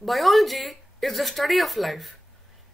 Biology is the study of life.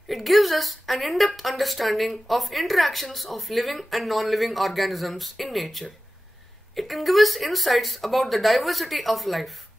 It gives us an in-depth understanding of interactions of living and non-living organisms in nature. It can give us insights about the diversity of life.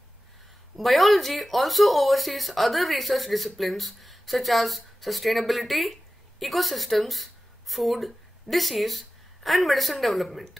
Biology also oversees other research disciplines such as sustainability, ecosystems, food, disease, and medicine development.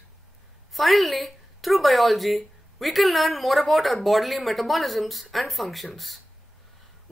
Finally, through biology, we can learn more about our bodily metabolisms and functions.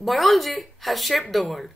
Biology has shaped the world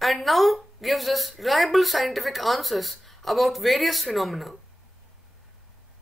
and now gives us reliable scientific answers about various phenomena.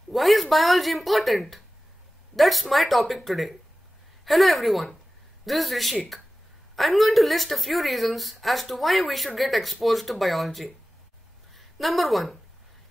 Why is biology important? That's my topic today. Hello everyone, this is Risheek. I'm going to list a few reasons as to why we should get exposed to biology. Number 1.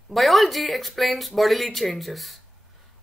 Biology explains bodily changes.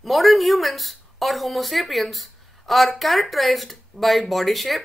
Modern humans or Homo sapiens are characterized by body shape,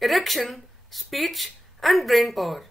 erection, speech, and brain power.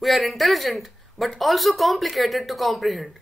We are intelligent but also complicated to comprehend.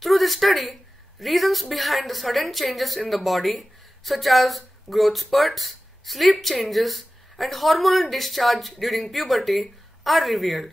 Through this study, reasons behind the sudden changes in the body, such as growth spurts, sleep changes, and hormonal discharge during puberty, are revealed.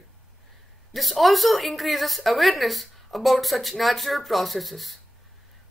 This also increases awareness about such natural processes.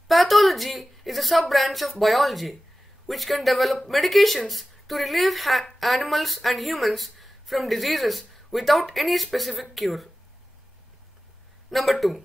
Pathology is a sub-branch of biology which can develop medications to relieve animals and humans from diseases without any specific cure. Number 2.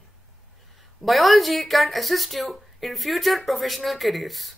Biology can assist you in future professional careers.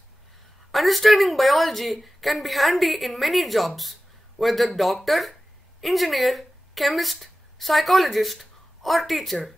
Understanding biology can be handy in many jobs, whether doctor, engineer, chemist, psychologist, or teacher.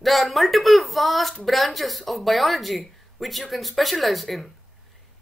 There are multiple vast branches of biology which you can specialize in.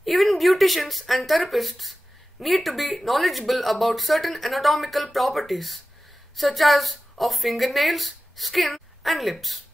Even beauticians and therapists need to be knowledgeable about certain anatomical properties, such as of fingernails, skin, and lips.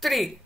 3.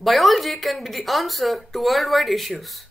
Biology can be the answer to worldwide issues.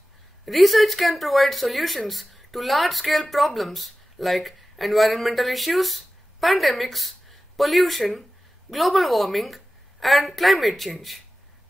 Research can provide solutions to large-scale problems like environmental issues, pandemics, pollution, global warming, and climate change,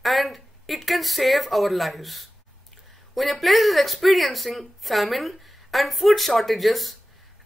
and it can save our lives. When a place is experiencing famine and food shortages,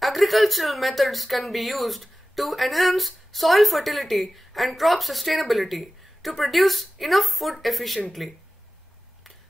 agricultural methods can be used to enhance soil fertility and crop sustainability to produce enough food efficiently.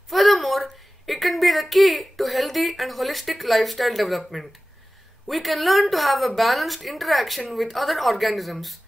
Furthermore, it can be the key to healthy and holistic lifestyle development. We can learn to have a balanced interaction with other organisms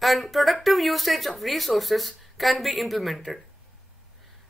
and productive usage of resources can be implemented.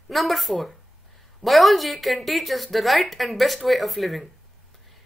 Number 4. Biology can teach us the right and best way of living.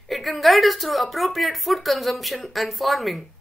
It can guide us through appropriate food consumption and farming.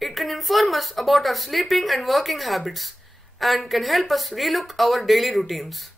It can inform us about our sleeping and working habits and can help us relook our daily routines.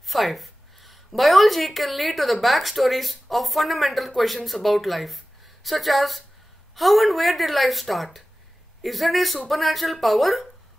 5. Biology can lead to the backstories of fundamental questions about life, such as how and where did life start? Is there a supernatural power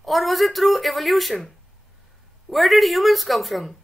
or was it through evolution? Where did humans come from?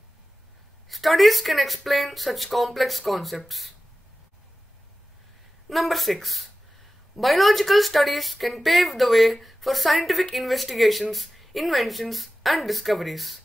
Studies can explain such complex concepts. Number 6. Biological studies can pave the way for scientific investigations, inventions, and discoveries.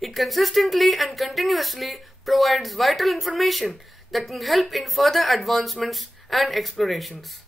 It consistently and continuously provides vital information that can help in further advancements and explorations.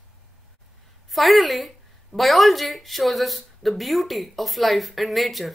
Finally, biology shows us the beauty of life and nature.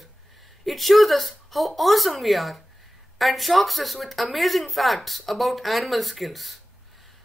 It shows us how awesome we are and shocks us with amazing facts about animal skills.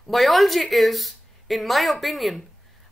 Biology is in my opinion,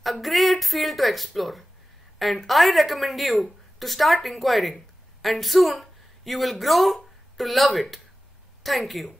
a great field to explore, and I recommend you to start inquiring, and soon you will grow to love it. Thank you.